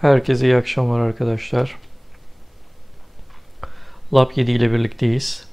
Herkese iyi akşamlar arkadaşlar. Lab 7 ile birlikteyiz.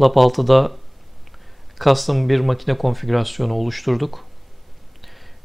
Lab 6'da custom bir makine konfigürasyonu oluşturduk.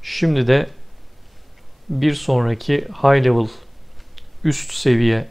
Şimdi de bir sonraki high level üst seviye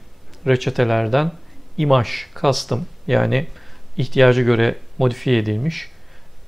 reçetelerden imaj custom yani ihtiyaca göre modifiye edilmiş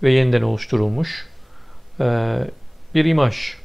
ve yeniden oluşturulmuş bir imaj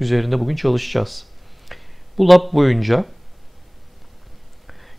üzerinde bugün çalışacağız. Bu lab boyunca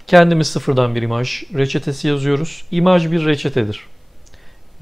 kendimiz sıfırdan bir imaj reçetesi yazıyoruz. İmaj bir reçetedir.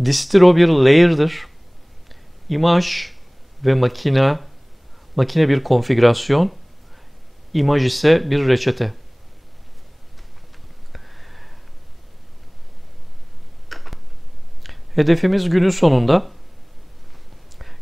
Distro bir layer'dır. İmaj ve makine makine bir konfigürasyon. İmaj ise bir reçete. Hedefimiz günün sonunda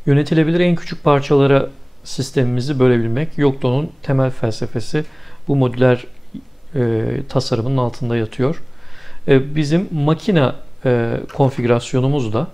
yönetilebilir en küçük parçalara sistemimizi bölebilmek. Yokton'un temel felsefesi bu modüler e, tasarımın altında yatıyor. E, bizim makine e, konfigürasyonumuz da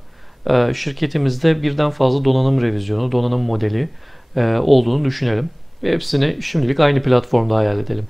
e, şirketimizde birden fazla donanım revizyonu, donanım modeli e, olduğunu düşünelim. Hepsini şimdilik aynı platformda hayal edelim.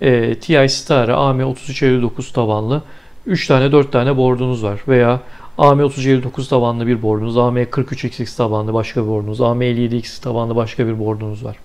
E, TI Stara AM3359 tabanlı 3 tane 4 tane board'unuz var veya AM3059 tabanlı bir boardunuz, AM43XX tabanlı başka bir boardunuz, AM57X tabanlı başka bir boardunuz var.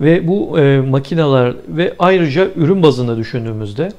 Ve bu e, makineler ve ayrıca ürün bazında düşündüğümüzde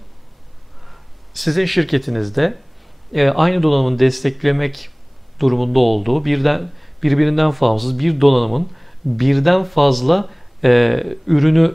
sizin şirketinizde e, aynı donanımın desteklemek durumunda olduğu birden birbirinden bağımsız bir donanımın birden fazla e, ürünü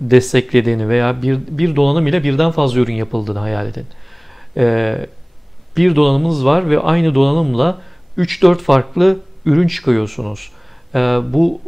desteklediğini veya bir, bir donanım ile birden fazla ürün yapıldığını hayal edin. Ee, bir donanımınız var ve aynı donanımla 3-4 farklı ürün çıkıyorsunuz. Ee, bu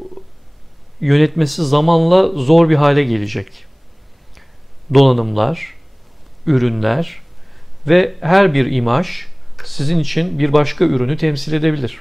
yönetmesi zamanla zor bir hale gelecek. Donanımlar, ürünler ve her bir imaj sizin için bir başka ürünü temsil edebilir.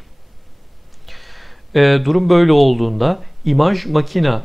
E, durum böyle olduğunda imaj makina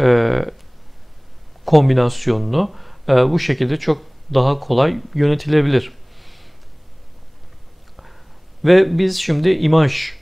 e, kombinasyonunu e, bu şekilde çok daha kolay yönetilebilir. Ve biz şimdi imaj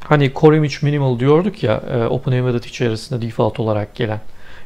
hani Core Image Minimal diyorduk ya e, OpenEmbedded içerisinde default olarak gelen.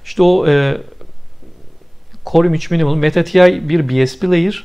İşte o e, Core Image Minimal MetaTI bir BSP layer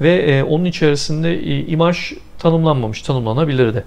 ve e, onun içerisinde e, imaj tanımlanmamış, tanımlanabilirdi.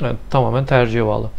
Yani tamamen tercihe bağlı.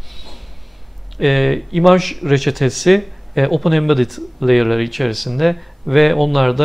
E, imaj reçetesi e, Open Embedded layer'ları içerisinde ve onlar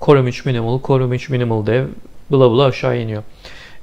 Core Image Minimal, Core Image Minimal Dev bla bla aşağı iniyor.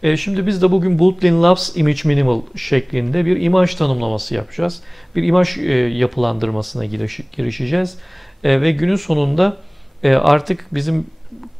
E, şimdi biz de bugün Boolean Labs Image Minimal şeklinde bir imaj tanımlaması yapacağız. Bir imaj e, yapılandırmasına giriş, girişeceğiz. E, ve günün sonunda e, artık bizim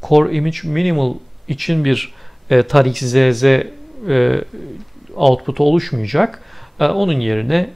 Core Image Minimal için bir e, tarih ZZ e, output oluşmayacak. E, onun yerine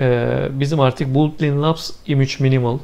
e, bizim artık Boolean Labs Image Minimal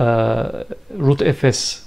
e, root fs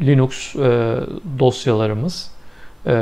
Linux e, dosyalarımız, e,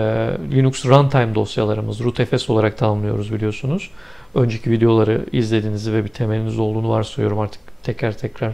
Linux runtime dosyalarımız rootfs olarak tanımlıyoruz biliyorsunuz. Önceki videoları izlediğinizi ve bir temeliniz olduğunu varsayıyorum artık tekrar tekrar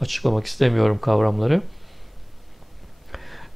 açıklamak istemiyorum kavramları.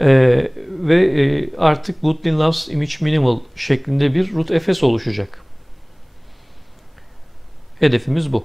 Ee, ve e, artık Bootlin Loves Image Minimal şeklinde bir rootfs oluşacak. Hedefimiz bu.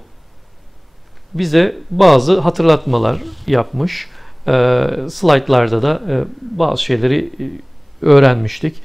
Bize bazı hatırlatmalar yapmış. E, slaytlarda da e, bazı şeyleri e, öğrenmiştik.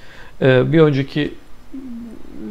E, bir önceki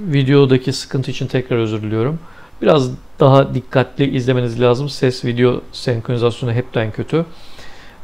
videodaki sıkıntı için tekrar özür diliyorum. Biraz daha dikkatli izlemeniz lazım. Ses video senkronizasyonu hepten kötü.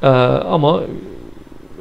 E, ama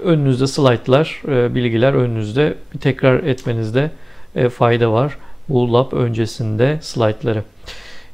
önünüzde slaytlar, e, bilgiler önünüzde. Bir tekrar etmenizde e, fayda var. Bu lab öncesinde slaytları.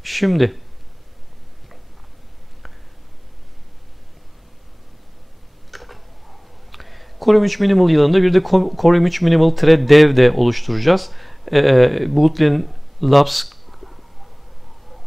Şimdi Core Image Minimal yılında bir de Core Image Minimal Dev de oluşturacağız. E, Boolean Labs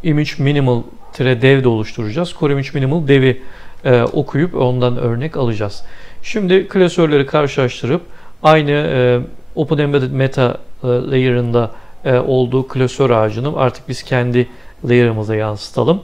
Image Minimal Dev de oluşturacağız. Core Image Minimal Dev'i e, okuyup ondan örnek alacağız. Şimdi klasörleri karşılaştırıp aynı e, Open Embedded Meta e, layer'ında e, olduğu klasör ağacını artık biz kendi layer'ımıza yansıtalım.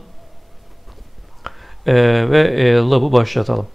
E, ve e, lab'ı başlatalım.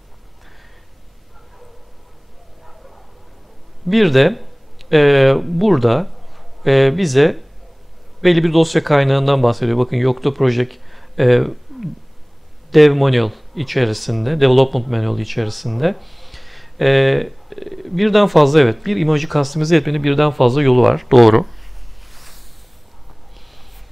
Bir de e, burada e, bize belli bir dosya kaynağından bahsediyor. Bakın Yocto Project e, Dev Manual içerisinde, Development Manual içerisinde e, birden fazla evet bir imajı customize etmenin birden fazla yolu var. Doğru.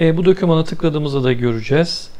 E, bu dokümana tıkladığımızda da göreceğiz.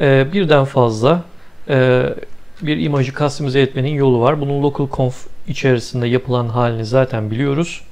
E, birden fazla e, bir imajı customize etmenin yolu var. Bunun local conf içerisinde yapılan halini zaten biliyoruz.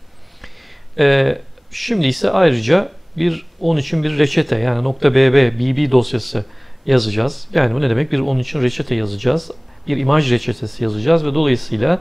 E, şimdi ise ayrıca bir onun için bir reçete yani .bb, bb dosyası yazacağız. Yani bu ne demek? Bir onun için reçete yazacağız. Bir imaj reçetesi yazacağız ve dolayısıyla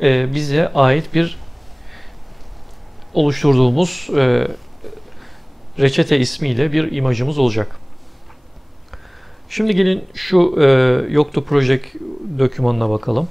e, bize ait bir oluşturduğumuz e, reçete ismiyle bir imajımız olacak. Şimdi gelin şu e, Yoktu Project dokümanına bakalım.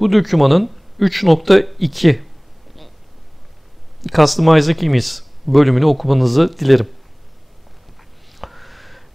Bu dokümanın 3.2 Customizing Image bölümünü okumanızı dilerim.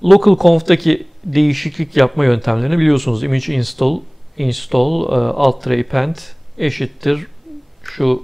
Local Conf'taki değişiklik yapma yöntemlerini biliyorsunuz. Image install, install, e, alt append eşittir şu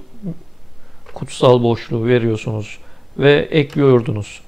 kutsal boşluğu veriyorsunuz ve ekliyordunuz.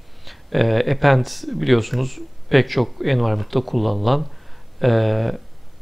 E, append biliyorsunuz pek çok environment'ta kullanılan e,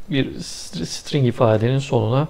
bir string ifadenin sonuna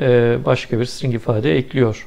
e, başka bir string ifade ekliyor.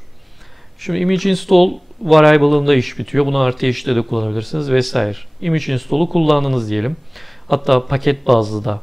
Şimdi image install variable'ında iş bitiyor. Bunu artı eşitle de kullanabilirsiniz vesaire. Image install'u kullandınız diyelim. Hatta paket bazlı da,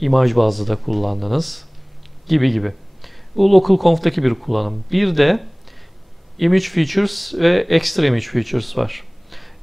imaj bazlı da kullandınız gibi gibi. Bu local conf'taki bir kullanım. Bir de image features ve extra image features var.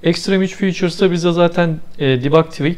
Extra image features'ta bize zaten e, debug tweak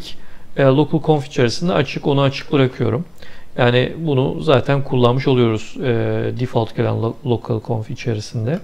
e, local conf içerisinde açık onu açık bırakıyorum. Yani bunu zaten kullanmış oluyoruz e, default gelen lo local conf içerisinde.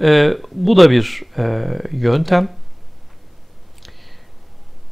E, bu da bir e, yöntem.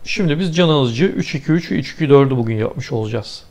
Şimdi biz can alıcı 3.2.3 ve 3.2.4'ü bugün yapmış olacağız.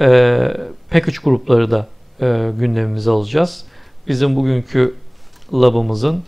E, package grupları da e, gündemimize alacağız. Bizim bugünkü labımızın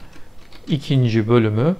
ikinci bölümü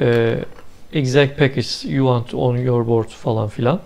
e, exact package you want on your board falan filan.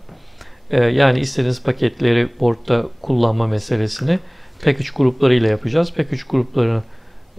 E, yani istediğiniz paketleri boardda kullanma meselesini package gruplarıyla yapacağız. Package gruplarını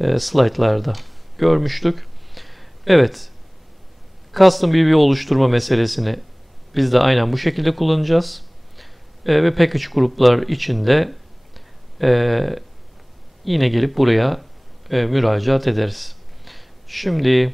e, slaytlarda görmüştük. Evet. Custom BB oluşturma meselesini biz de aynen bu şekilde kullanacağız. E, ve package gruplar içinde e, yine gelip buraya e, müracaat ederiz. Şimdi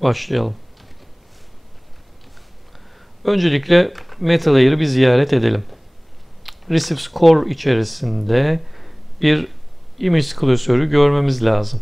başlayalım. Öncelikle meta layer'ı bir ziyaret edelim. Receives core içerisinde bir image klasörü görmemiz lazım.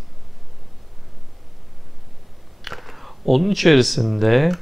Onun içerisinde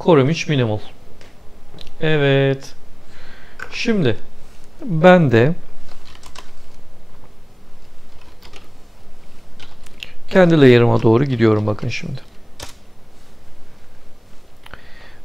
core image minimal. Evet. Şimdi ben de kendi layer'ıma doğru gidiyorum bakın şimdi.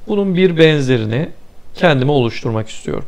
Bunun bir benzerini kendime oluşturmak istiyorum.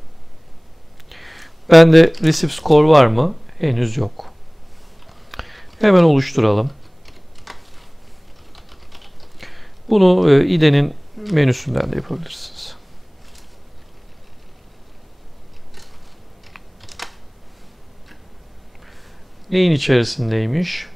Bende receive score var mı? Henüz yok. Hemen oluşturalım. Bunu e, IDE'nin menüsünden de yapabilirsiniz. Neyin içerisindeymiş?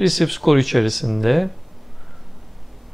Receive score içerisinde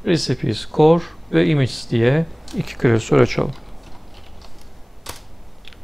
Recipe score ve image diye iki klasör açalım.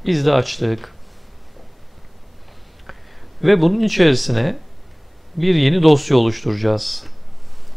Biz de açtık. Ve bunun içerisine bir yeni dosya oluşturacağız.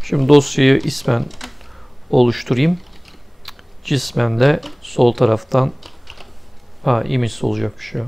Şimdi dosyayı ismen oluşturayım. Cismen de sol taraftan ha, image olacak bir şey.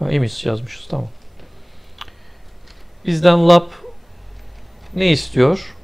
Ha, image yazmışız tamam. Bizden lab ne istiyor?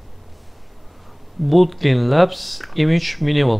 Boolean Labs Image Minimal.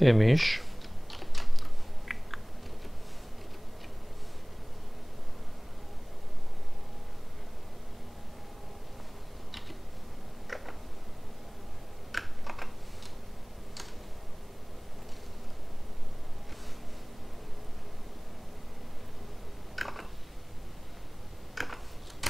Demiş.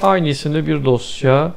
Aynı isimde bir dosya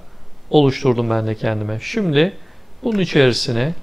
oluşturdum ben de kendime. Şimdi Bunun içerisine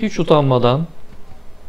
hiç utanmadan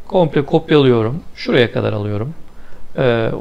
komple kopyalıyorum. Şuraya kadar alıyorum. Ee,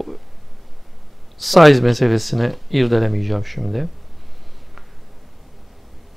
size meselesini irdelemeyeceğim şimdi.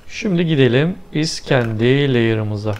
Şimdi gidelim biz kendi layer'ımıza.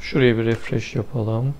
Şuraya bir refresh yapalım.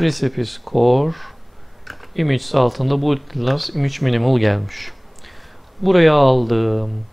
Recipes Core Images altında bu class image minimal gelmiş. Buraya aldım.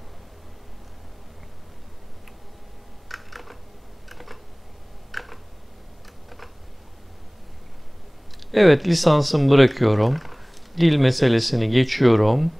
Evet lisansımı bırakıyorum. Dil meselesini geçiyorum.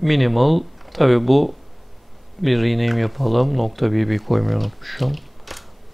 Minimal tabi bu bir rename yapalım. Nokta .bb koymayı unutmuşum.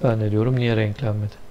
Ben de diyorum niye renklenmedi.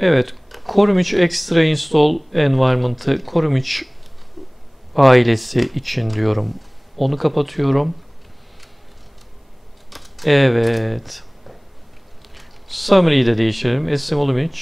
Evet Corum Extra Install Environment'ı Corum ailesi için diyorum. Onu kapatıyorum. Evet. Summary'yi de değiştirelim. Small image.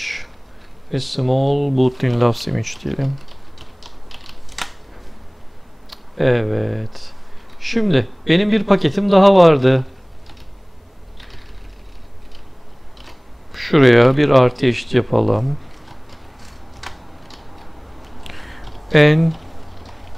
Small booting loves image diyelim. Evet. Şimdi benim bir paketim daha vardı. Şuraya bir artı eşit yapalım. N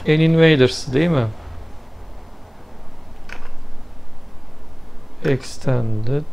N invaders değil mi? Extended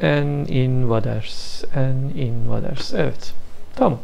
N invaders N invaders Evet. Tamam.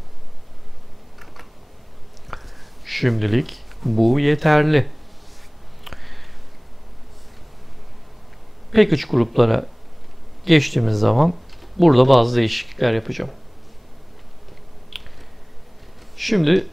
Şimdilik bu yeterli. Package gruplara geçtiğimiz zaman burada bazı değişiklikler yapacağım. Şimdi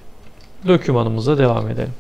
dokümanımıza devam edelim.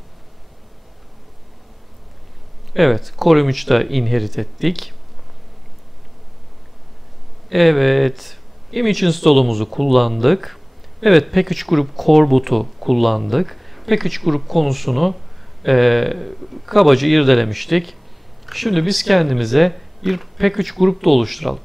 Evet, Core 3'te inherit ettik. Evet, image install'umuzu kullandık. Evet, package group core boot'u kullandık. Package group konusunu e, kabaca irdelemiştik. Şimdi biz kendimize bir package grup da oluşturalım.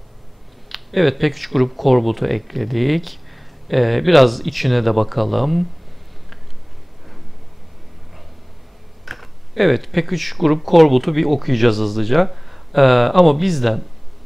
Evet, package group core boot'u ekledik. Ee, biraz içine de bakalım. Evet, package grup Corbut'u bir okuyacağız hızlıca. Ee, ama bizden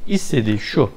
istediği şu.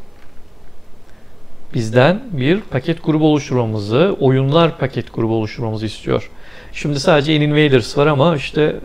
Bizden bir paket grubu oluşturmamızı, oyunlar paket grubu oluşturmamızı istiyor. Şimdi sadece N Invaders var ama işte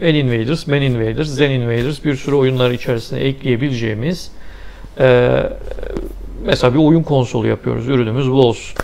N Invaders, Man Invaders, Zen Invaders bir sürü oyunlar içerisine ekleyebileceğimiz e, mesela bir oyun konsolu yapıyoruz. Ürünümüz bu olsun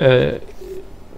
e,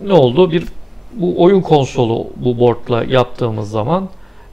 ne oldu? Bir bu oyun konsolu bu boardla yaptığımız zaman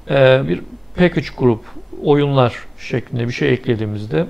e, bir package group oyunlar şeklinde bir şey eklediğimizde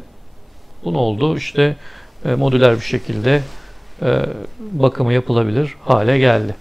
bu ne oldu? İşte e, modüler bir şekilde e, bakımı yapılabilir hale geldi.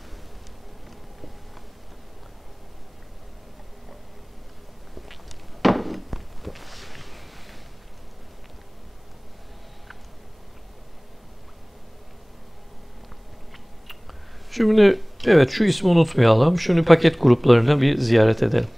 Şimdi evet şu ismi unutmayalım. Şimdi paket gruplarını bir ziyaret edelim.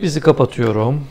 Bizi kapatıyorum.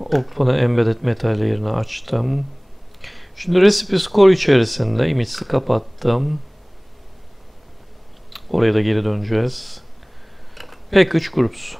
Open'a embedded metal yerini açtım. Şimdi recipe score içerisinde image'i kapattım. Oraya da geri döneceğiz. Package groups.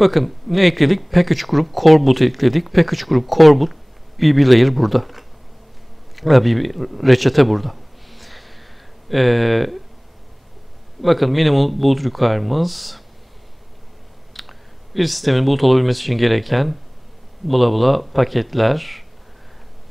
Bakın ne ekledik? Package group core boot ekledik. Package group core boot BB layer burada. Bir reçete burada. Ee, bakın minimal boot requirements bir sistemin boot olabilmesi için gereken bula bula paketler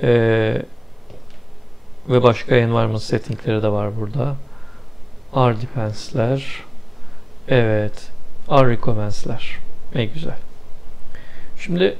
ee, ve başka environment settingleri de var burada. R defense'ler evet R recommence'ler ne güzel. Şimdi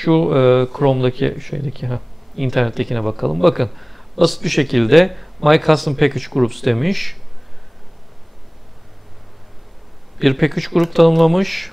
şu e, Chrome'daki şeydeki ha, internettekine bakalım. Bakın basit bir şekilde My Custom Package Groups demiş. Bir package grup tanımlamış.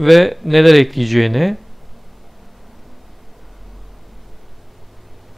Ve neler ekleyeceğini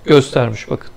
göstermiş bakın.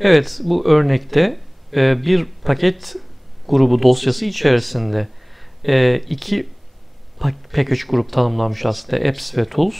Evet bu örnekte e, bir paket grubu dosyası içerisinde e, iki package grup tanımlanmış aslında apps ve tools.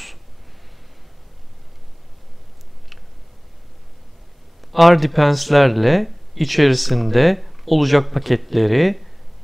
RDepends'lerle içerisinde olacak paketleri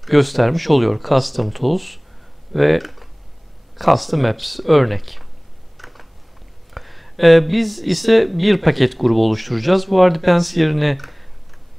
göstermiş oluyor. Custom Tools ve Custom Apps örnek. Ee, biz ise bir paket grubu oluşturacağız. Bu RDepends yerine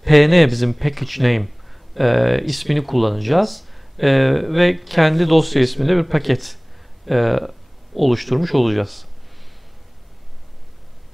pn bizim package name e, ismini kullanacağız. E, ve kendi dosya isminde bir paket e, oluşturmuş olacağız.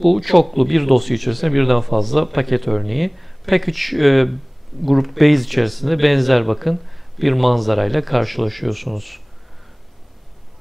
Bu çoklu bir dosya içerisinde birden fazla paket örneği. Package e, Group Base içerisinde benzer bakın bir manzarayla karşılaşıyorsunuz.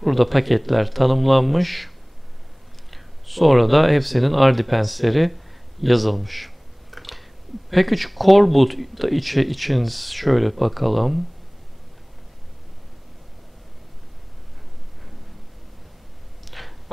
Burada paketler tanımlanmış. Sonra da hepsinin RDependens'leri yazılmış. Package Core Boot içi, için şöyle bakalım.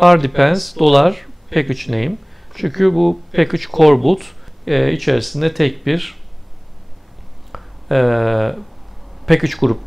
RDepends dolar package name. Çünkü bu package core boot e, içerisinde tek bir e, package grup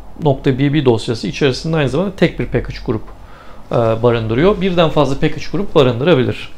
.bb dosyası içerisinde aynı zamanda tek bir package grup e, barındırıyor. Birden fazla package grup barındırabilir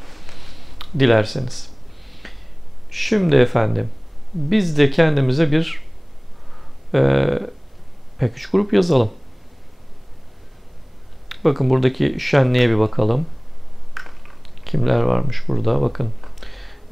dilerseniz. Şimdi efendim biz de kendimize bir e, package grup yazalım. Bakın buradaki şenliğe bir bakalım. Kimler varmış burada? Bakın.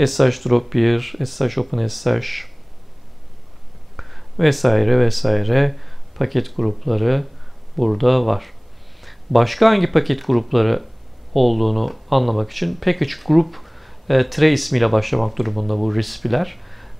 SSH Drop 1, SSH Open SSH vesaire vesaire paket grupları burada var. Başka hangi paket grupları olduğunu anlamak için package group e, tray ismiyle başlamak durumunda bu recipe'ler.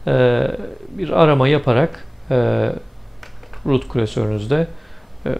E, bir arama yaparak e, root klasörünüzde e,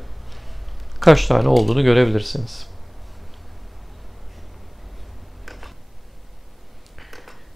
kaç tane olduğunu görebilirsiniz.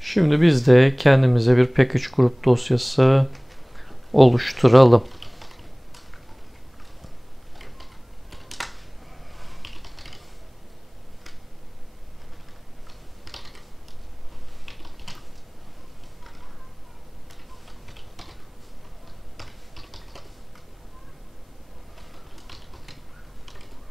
Şimdi biz de kendimize bir package grup dosyası oluşturalım.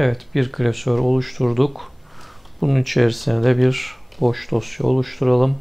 Evet bir klasör oluşturduk. Bunun içerisine de bir boş dosya oluşturalım.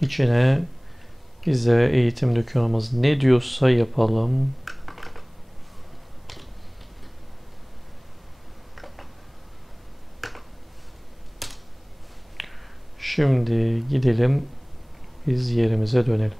İçine bize eğitim dokümanımız ne diyorsa yapalım. Şimdi gidelim biz yerimize dönelim.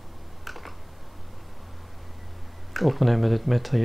Open Embedded Meta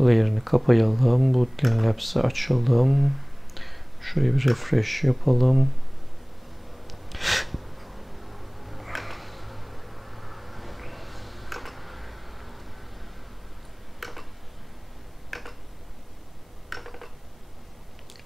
layer'ını kapayalım. Bootleg Labs'ı açalım. Şuraya bir refresh yapalım.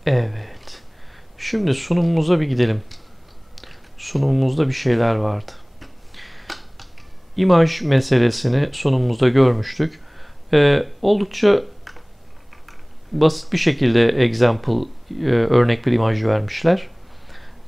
Evet. Şimdi sunumumuza bir gidelim sunumumuzda bir şeyler vardı. İmaj meselesini sunumumuzda görmüştük. Ee, oldukça basit bir şekilde example e, örnek bir imaj vermişler.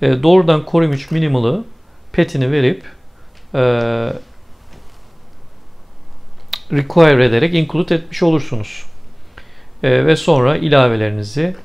E, doğrudan Core Image Minimal'ı petini verip e, require ederek include etmiş olursunuz. E, ve sonra ilavelerinizi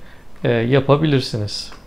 e, yapabilirsiniz.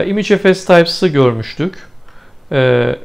ImageFS Types'ı görmüştük. Ee,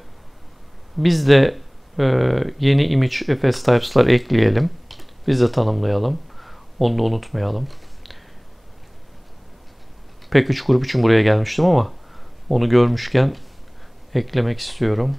biz de e, yeni ImageFS Types'lar ekleyelim. Biz de tanımlayalım. Onu da unutmayalım. Package grup için buraya gelmiştim ama onu görmüşken eklemek istiyorum.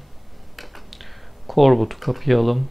Corbut'u kapayalım.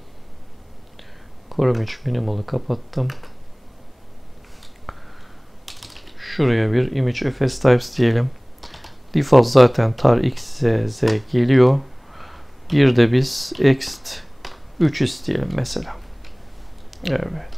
Core Image Minimal'ı kapattım. Şuraya bir Image FS Types diyelim. Default zaten tar x, geliyor. Bir de biz ext 3 isteyelim mesela. Evet.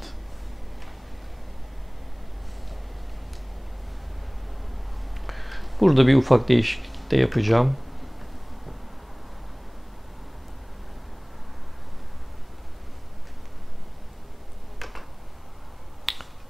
Burada bir ufak değişiklik de yapacağım.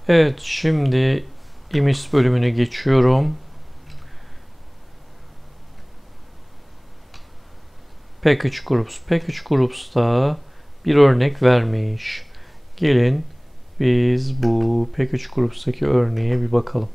Evet şimdi imis bölümüne geçiyorum. Package Groups. Package Groups'ta bir örnek vermiş. Gelin biz bu Package Groups'taki örneğe bir bakalım.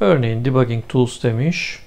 Örneğin Debugging Tools demiş.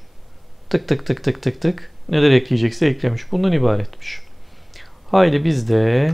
Tık tık tık tık tık tık. Neler ekleyecekse eklemiş. Bundan ibaretmiş. Haydi biz de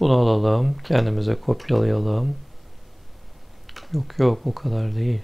bunu alalım. Kendimize kopyalayalım. Yok yok o kadar değil.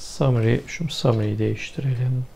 Summary, şu summary'yi değiştirelim.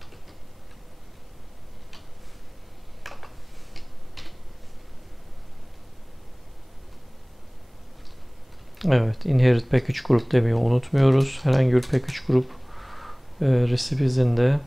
Evet, inherit package group demeyi unutmuyoruz. Herhangi bir package group e, recipesinde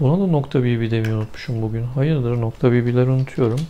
Buna da nokta bb demeyi unutmuşum bugün. Hayırdır nokta bb'leri unutuyorum.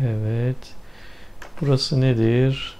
Evet. Burası nedir?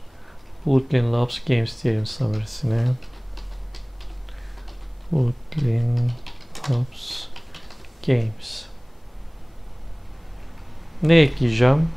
Woodland Labs Games diyelim summary'sine. Woodland Labs Games. Ne ekleyeceğim?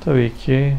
Tabii ki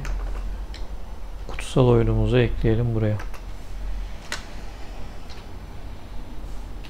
kutsal oyunumuzu ekleyelim buraya.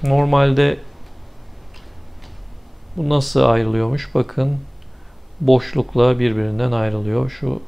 Normalde bu nasıl ayrılıyormuş? Bakın boşlukla birbirinden ayrılıyor. Şu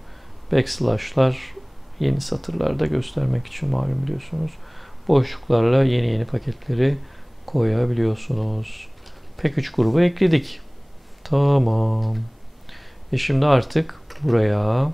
backslash'lar yeni satırlarda göstermek için malum biliyorsunuz. Boşluklarla yeni yeni paketleri koyabiliyorsunuz. Package grubu ekledik. Tamam. E şimdi artık buraya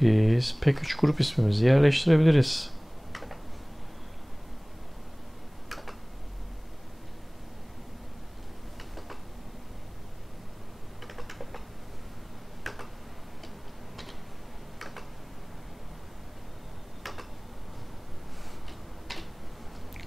biz package grup ismimizi yerleştirebiliriz.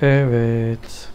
Evet.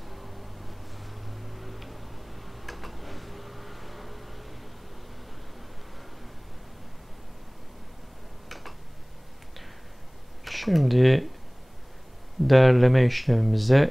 Şimdi değerleme işlemimize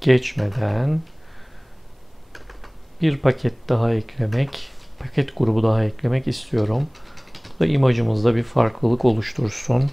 geçmeden bir paket daha eklemek, paket grubu daha eklemek istiyorum. Bu da imajımızda bir farklılık oluştursun.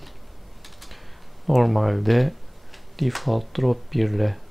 Normalde default drop 1 ile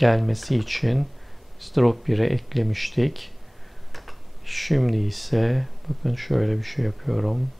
gelmesi için drop 1'e eklemiştik. Şimdi ise bakın şöyle bir şey yapıyorum.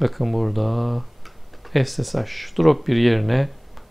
Bakın burada SSH drop 1 yerine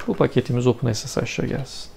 bu paketimiz OpenSSH'a gelsin.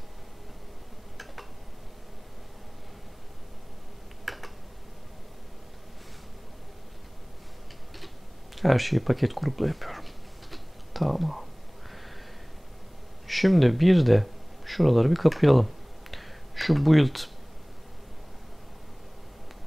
Her şeyi paket grupla yapıyorum. Tamam. Şimdi bir de şuraları bir kapayalım. Şu build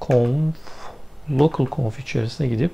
conf local conf içerisine gidip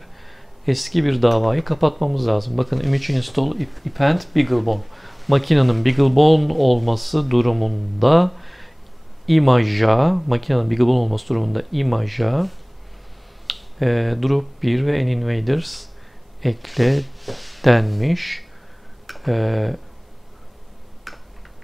eski bir davayı kapatmamız lazım. Bakın image install append BeagleBone. Makinenin BeagleBone olması durumunda imaja, makinenin BeagleBone olması durumunda imaja e, drop 1 ve ninvaders ekle denmiş. E,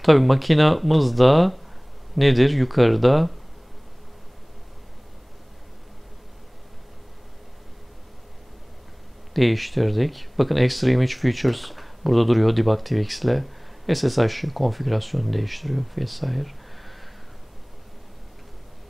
Tabi makinamız da nedir? Yukarıda değiştirdik. Bakın Extra Image Features burada duruyor Debug TVX ile. SSH konfigürasyonu değiştiriyor vesaire.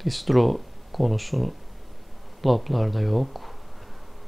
Distro konusu lablarda yok.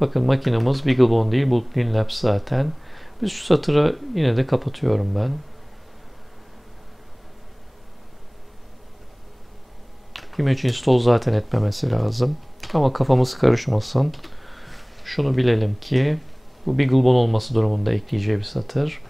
Bakın makinamız BeagleBone değil, Bulletin Labs zaten. Biz şu satırı yine de kapatıyorum ben. Image install zaten etmemesi lazım. Ama kafamız karışmasın. Şunu bilelim ki bu BeagleBone olması durumunda ekleyeceği bir satır.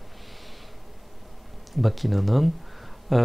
Makinenin ee,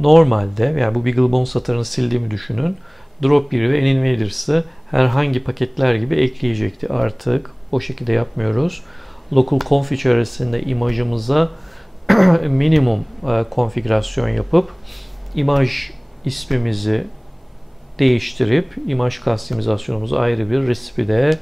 normalde yani bu BeagleBone satırını sildiğimi düşünün. Drop 1 ve Ninvaders'ı herhangi paketler gibi ekleyecekti. Artık o şekilde yapmıyoruz. Local conf içerisinde imajımıza minimum e, konfigürasyon yapıp imaj ismimizi değiştirip imaj kastimizasyonumuzu ayrı bir resipide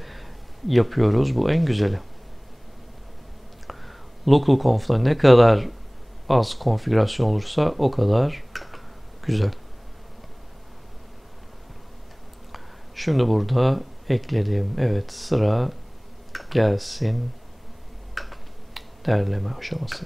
yapıyoruz. Bu en güzeli. Local conf'la ne kadar az konfigürasyon olursa o kadar güzel. Şimdi burada ekledim. Evet sıra gelsin derleme aşaması.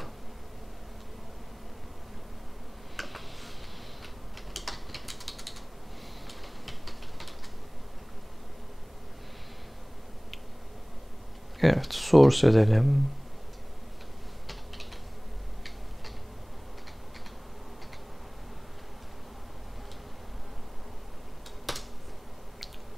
Evet, source edelim.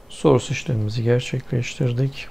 Source işlemimizi gerçekleştirdik.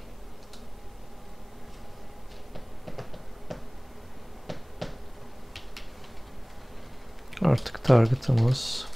Artık target'ımız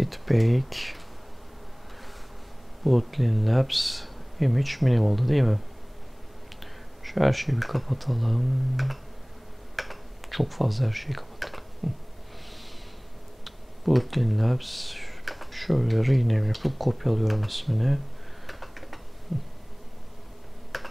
Bitbake Bootlin Labs Image Minimal'dı değil mi? Şu her şeyi bir kapatalım. Çok fazla her şeyi kapattık. Bootlin Labs şöyle rename yapıp kopyalıyorum ismini.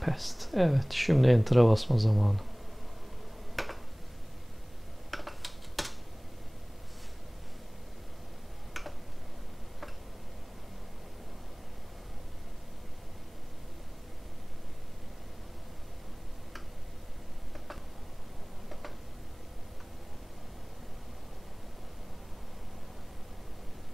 Pest. Evet şimdi Enter'a basma zamanı.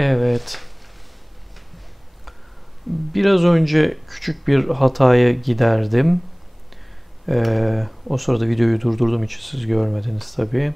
Evet. Biraz önce küçük bir hataya giderdim. Ee, o sırada videoyu durdurduğum için siz görmediniz tabii.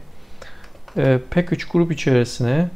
Ee, package grup içerisine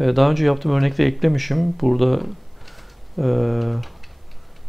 e, daha önce yaptığım örnekte eklemişim. Burada e,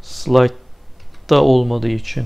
slide'da olmadığı için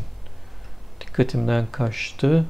dikkatimden kaçtı.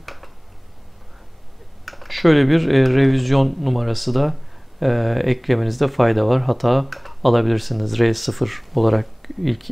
Şöyle bir e, revizyon numarası da e, eklemenizde fayda var. Hata alabilirsiniz. R0 olarak ilk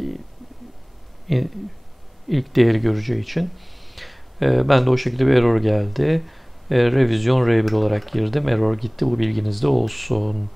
ilk değeri göreceği için. E, ben de o şekilde bir error geldi. E, revizyon R1 olarak girdim. Error gitti. Bu bilginizde olsun.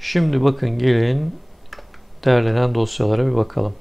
Şimdi bakın gelin derlenen dosyalara bir bakalım.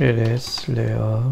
ls la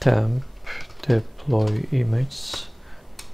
temp deploy image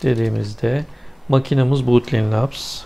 dediğimizde makinamız Bootlin Labs.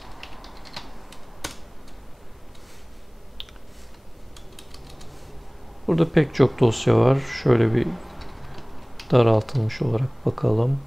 Burada pek çok dosya var. Şöyle bir daraltılmış olarak bakalım.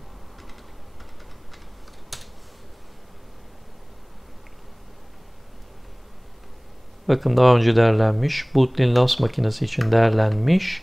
Bakın daha önce değerlenmiş. Bootlin Labs makinesi için değerlenmiş.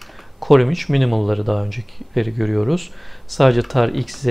Core Minimal'ları daha öncekileri görüyoruz. Sadece tar XZ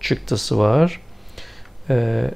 çıktısı var. Ee,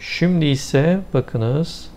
şimdi ise bakınız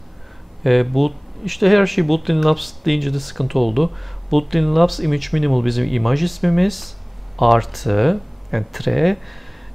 e, bu işte her şey Bootlin Labs deyince de sıkıntı oldu. Bootlin Labs Image Minimal bizim imaj ismimiz artı yani tre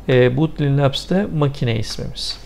e, Bootlin Labs de makine ismimiz.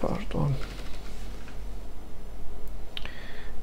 Pardon.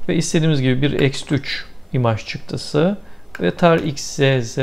Ve istediğimiz gibi bir X3 imaj çıktısı ve tar xzz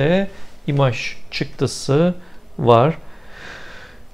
imaj çıktısı var.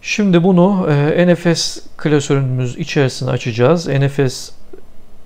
Şimdi bunu e, NFS klasörümüz içerisine açacağız. NFS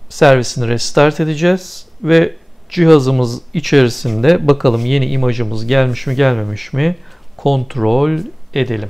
servisini restart edeceğiz ve cihazımız içerisinde bakalım yeni imajımız gelmiş mi gelmemiş mi kontrol edelim.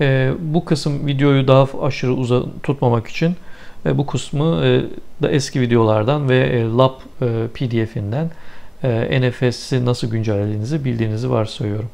E, bu kısım videoyu daha aşırı uzun tutmamak için e, bu kısmı e, da eski videolardan ve e, Lab e, PDF'inden NFS'i nasıl güncellediğinizi bildiğinizi varsayıyorum.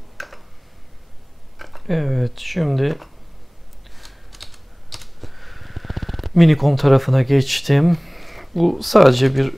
Evet şimdi Minicom tarafına geçtim. Bu sadece bir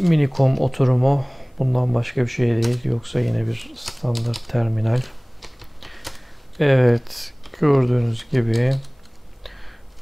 Minicom oturumu. Bundan başka bir şey değil. Yoksa yine bir standart terminal. Evet. Gördüğünüz gibi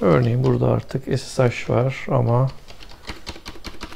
Örneğin burada artık SSH var ama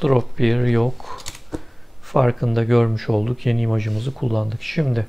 drop 1 yok. Farkında görmüş olduk. Yeni imajımızı kullandık. Şimdi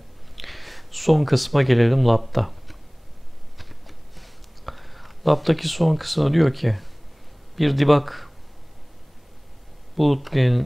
son kısma gelelim lab'da. Lab'daki son kısmı diyor ki bir debug boolean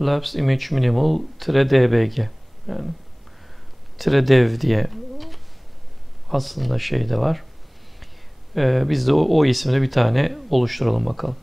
labs image minimal dbg yani dev diye aslında şey de var. Ee, biz de o, o isimde bir tane oluşturalım bakalım.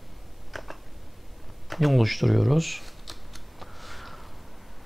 Ne oluşturuyoruz?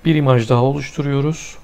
Bir imaj daha oluşturuyoruz.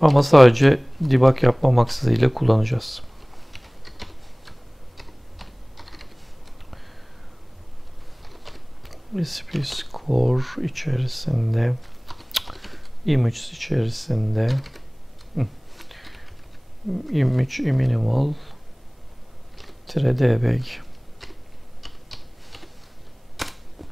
Ama sadece debug yapma maksadıyla kullanacağız. Recipe score içerisinde image içerisinde image minimal debug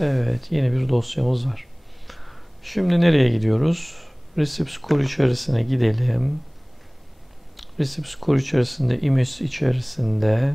Evet yeni bir dosyamız var. Şimdi nereye gidiyoruz? Receipt score içerisine gidelim. Receipt score içerisinde image içerisinde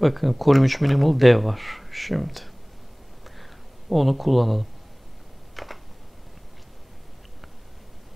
bakın Core Minimal Dev var. Şimdi onu kullanalım.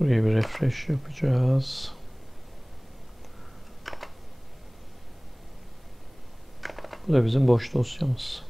Buraya bir refresh yapacağız. Bu da bizim boş dosyamız.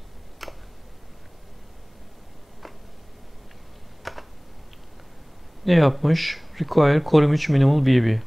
Ne yapmış? Require Core 3 Minimal BB.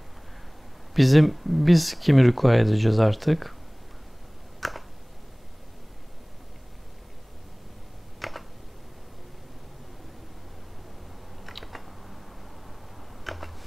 Bizim biz kimi require edeceğiz artık?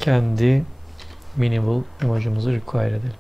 Kendi minimal imajımızı require edelim.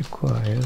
Require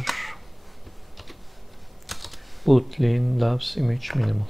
boolean labs image minimal.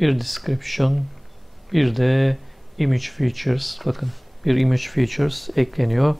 Bir description, bir de image features. Bakın bir image features ekleniyor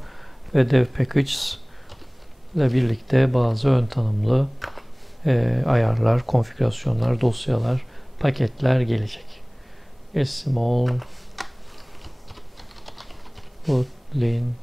ve dev packages ile birlikte bazı ön tanımlı e, ayarlar, konfigürasyonlar, dosyalar, paketler gelecek a small Kotlin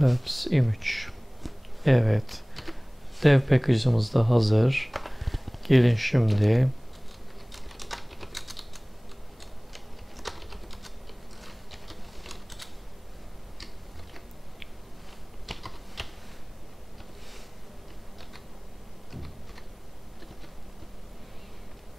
Labs image. Evet. Dev package'ımız da hazır. Gelin şimdi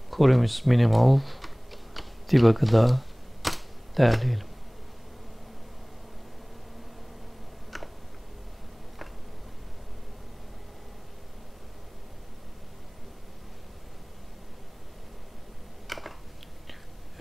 Koremis minimal Debug'ı da derleyelim.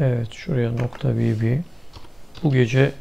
Evet şuraya nokta bb. Bu gece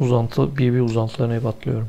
uzantı bb uzantılarını hep atlıyorum.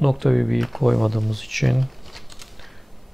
Nokta bb'yi koymadığımız için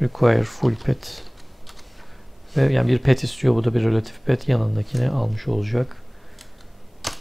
require full pet yani bir pet istiyor. Bu da bir relatif pet. Yanındakini almış olacak.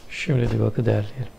Şimdi de bakı derleyelim.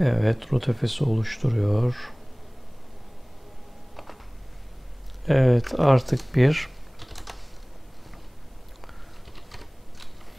Evet, rotefesi oluşturuyor. Evet, artık bir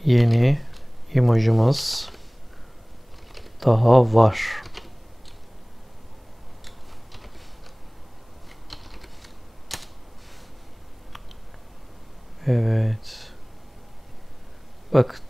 yeni imajımız daha var. Evet. Bak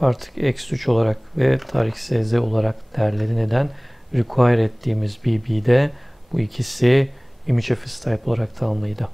artık x3 olarak ve tarih sz olarak derledi. Neden? Require ettiğimiz bb'de bu ikisi image office type olarak tanımlıydı.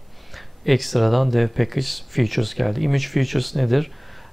Ekstradan dev package features geldi. Image features nedir?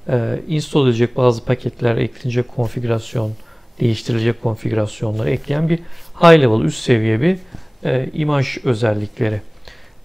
E, install edilecek bazı paketler, eklenecek konfigürasyon, değiştirilecek konfigürasyonları ekleyen bir high level, üst seviye bir e, imaj özellikleri.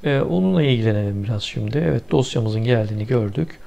E, onunla ilgilenelim biraz şimdi. Evet dosyamızın geldiğini gördük.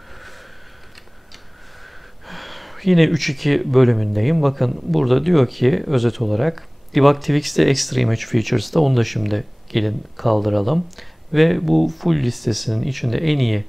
Yine 3.2 bölümündeyim. Bakın burada diyor ki özet olarak DebugTVX'te Extra Image Features'ta onu da şimdi gelin kaldıralım. Ve bu full listesinin içinde en iyi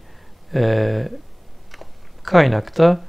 e, kaynakta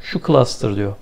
şu cluster diyor.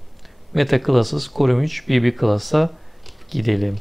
Meta classes core BB class'a gidelim.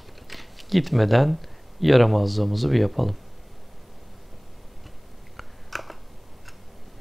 Gitmeden yaramazlığımızı bir yapalım.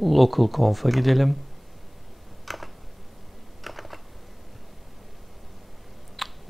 Local conf'a gidelim.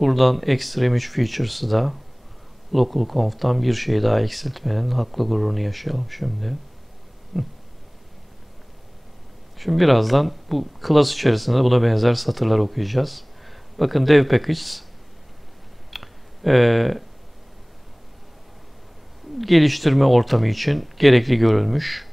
Buradan Extreme 3 Features'ı da Local Conf'tan bir şey daha eksiltmenin haklı gururunu yaşayalım şimdi. Şimdi birazdan bu class içerisinde buna benzer satırlar okuyacağız. Bakın dev package e, geliştirme ortamı için gerekli görülmüş.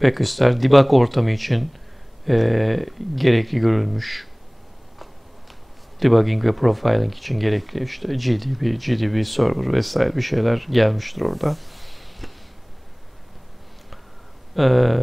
Package'ler debug ortamı için e, gerekli görülmüş. Debugging ve profiling için gerekli işte GDB, GDB server vesaire bir şeyler gelmiştir orada. Ee,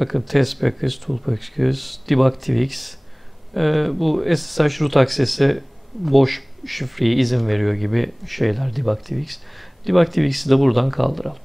bakın test package, tool package, debug tvx. Ee, bu SSH root access'e boş şifreyi izin veriyor gibi şeyler debug tvx. Debug tvx'i de buradan kaldıralım.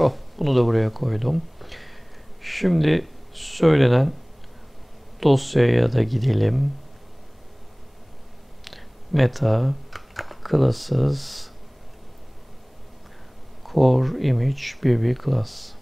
Oh, bunu da buraya koydum. Şimdi söylenen dosyaya da gidelim. Meta classes core image bb class.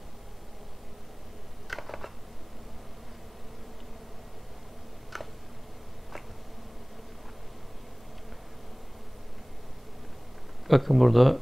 Bakın burada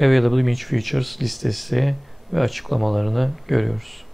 Available Image Features listesi ve açıklamalarını görüyoruz.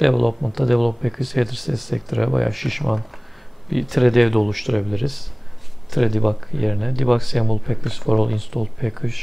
Development'ta Develop Package Header Selector'a bayağı şişman bir thread de oluşturabiliriz. Thread debug yerine debug sample package for all installed package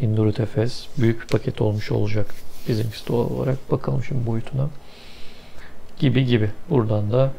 in rootfs büyük bir paket olmuş olacak bizimkisi doğal olarak. Bakalım şimdi boyutuna. Gibi gibi. Buradan da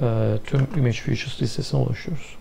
e, tüm image features listesine ulaşıyoruz.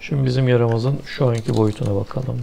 Şimdi bizim yaramazın şu anki boyutuna bakalım.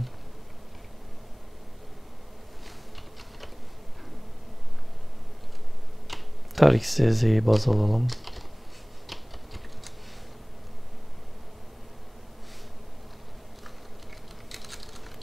Tarih SZ'yi baz alalım.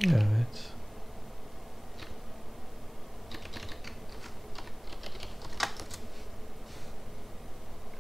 Evet.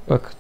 Bak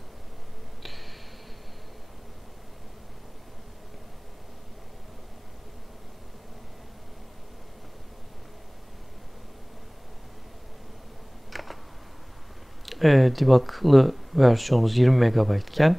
e, debug'lı versiyonumuz 20 MB iken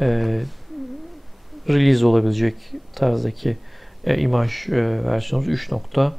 e, release olabilecek tarzdaki e, imaj e, versiyonumuz 3.3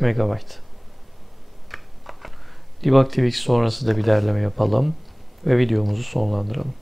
MB. Debug TVX sonrası da bir derleme yapalım ve videomuzu sonlandıralım.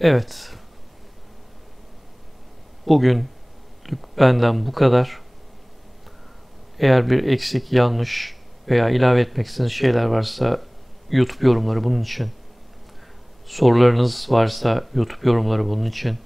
Evet. Bugün benden bu kadar. Eğer bir eksik, yanlış veya ilave etmek istediğiniz şeyler varsa YouTube yorumları bunun için. Sorularınız varsa YouTube yorumları bunun için.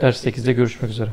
Ders 8'de görüşmek üzere.